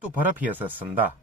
Kripto para piyasasında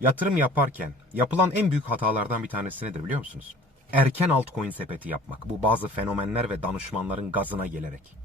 yatırım yaparken yapılan en büyük hatalardan bir tanesi nedir biliyor musunuz? Erken altcoin sepeti yapmak. Bu bazı fenomenler ve danışmanların gazına gelerek.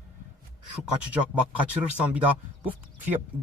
Şu kaçacak bak kaçırırsan bir daha bu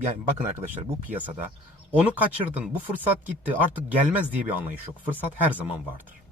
yani bakın arkadaşlar bu piyasada onu kaçırdın bu fırsat gitti artık gelmez diye bir anlayış yok. Fırsat her zaman vardır.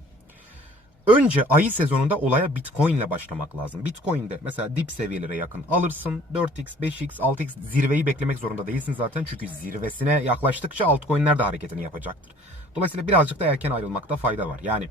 Önce ayı sezonunda olaya Bitcoin ile başlamak lazım. Bitcoin'de mesela dip seviyelere yakın alırsın. 4x, 5x, 6x zirveyi beklemek zorunda değilsin zaten. Çünkü zirvesine yaklaştıkça altcoin'ler de hareketini yapacaktır. Dolayısıyla birazcık da erken ayrılmakta fayda var. Yani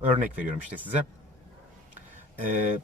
örnek veriyorum işte size. Ee,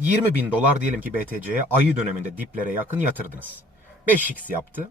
20 bin dolar diyelim ki BTC'ye ayı döneminde diplere yakın yatırdınız. 5x yaptı.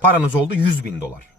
Paranız oldu 100 bin dolar.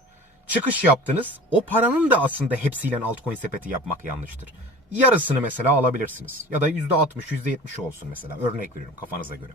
Çıkış yaptınız. O paranın da aslında hepsiyle altcoin sepeti yapmak yanlıştır. Yarısını mesela alabilirsiniz. Ya da %60, %70 olsun mesela. Örnek veriyorum kafanıza göre.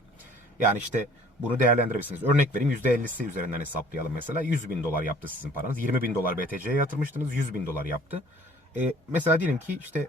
Yani işte bunu değerlendirebilirsiniz. Örnek vereyim %50'si üzerinden hesaplayalım mesela. 100 bin dolar yaptı sizin paranız. 20 bin dolar BTC'ye yatırmıştınız. 100 bin dolar yaptı. Ee, mesela diyelim ki işte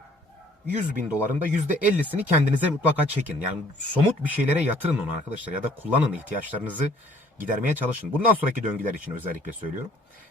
100 bin doların da %50'sini kendinize mutlaka çekin. Yani somut bir şeylere yatırın onu arkadaşlar. Ya da kullanın ihtiyaçlarınızı gidermeye çalışın. Bundan sonraki döngüler için özellikle söylüyorum.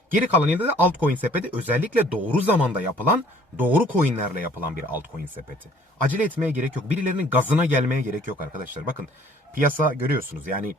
Geri kalanında da altcoin sepeti özellikle doğru zamanda yapılan, doğru coinlerle yapılan bir altcoin sepeti. Acele etmeye gerek yok. Birilerinin gazına gelmeye gerek yok arkadaşlar. Bakın piyasa görüyorsunuz. Yani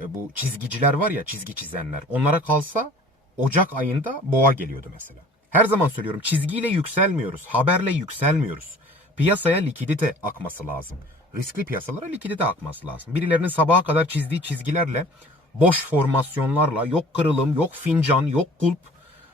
e, bu çizgiciler var ya çizgi çizenler. Onlara kalsa Ocak ayında boğa geliyordu mesela. Her zaman söylüyorum çizgiyle yükselmiyoruz. Haberle yükselmiyoruz. Piyasaya likidite akması lazım. Riskli piyasalara likidite akması lazım. Birilerinin sabaha kadar çizdiği çizgilerle boş formasyonlarla yok kırılım, yok fincan, yok kulp,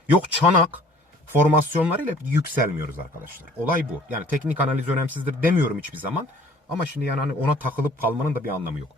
yok çanak formasyonlarıyla yükselmiyoruz arkadaşlar. Olay bu. Yani teknik analiz önemsizdir demiyorum hiçbir zaman. Ama şimdi yani hani ona takılıp kalmanın da bir anlamı yok.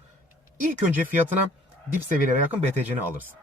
İlk önce fiyatına dip seviyelere yakın BTC'ni alırsın.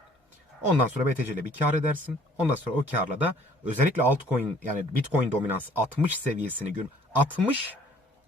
Ondan sonra BTC ile bir kar edersin. Ondan sonra o karla da özellikle altcoin yani Bitcoin dominans 60 seviyesini gün 60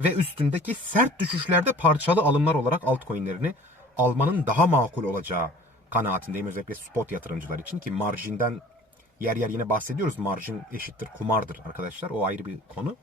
ve üstündeki sert düşüşlerde parçalı alımlar olarak altcoin'lerini almanın daha makul olacağı kanaatindeyim özellikle spot yatırımcılar için ki marjinden yer yer yine bahsediyoruz. Marjin eşittir kumardır arkadaşlar. O ayrı bir konu.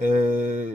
Ee,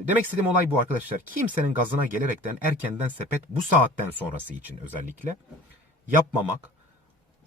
demek istediğim olay bu arkadaşlar. Kimsenin gazına gelerekten erkenden sepet bu saatten sonrası için özellikle yapmamak,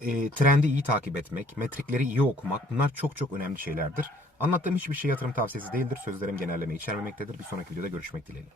e, trendi iyi takip etmek, metrikleri iyi okumak bunlar çok çok önemli şeylerdir. Anlattığım hiçbir şey yatırım tavsiyesi değildir. Sözlerim genelleme içermemektedir. Bir sonraki videoda görüşmek dileğiyle.